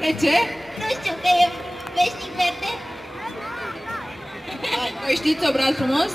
De ce? Nu știu, că e veșnic verde. Voi știți obraz frumos?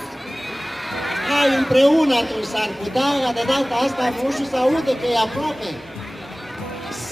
Hai împreună atunci s-ar putea, dar de data asta nu știu să aude că e aproape. Și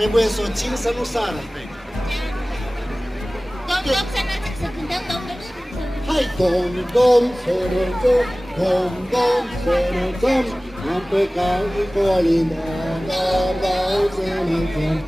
trebuie soțin să nu sară. Să cântăm domnului? Hai! Domn, domn, fără domn, domn, domn, fără am plecat cu colina, să ne înțăm.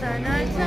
Să să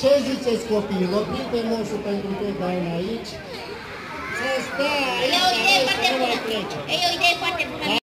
Ce ziceți copiii? Oprim pe moșul pentru totdeauna aici? Să stea E o aici, idee să foarte nu mai bună. plece. E o idee foarte bună.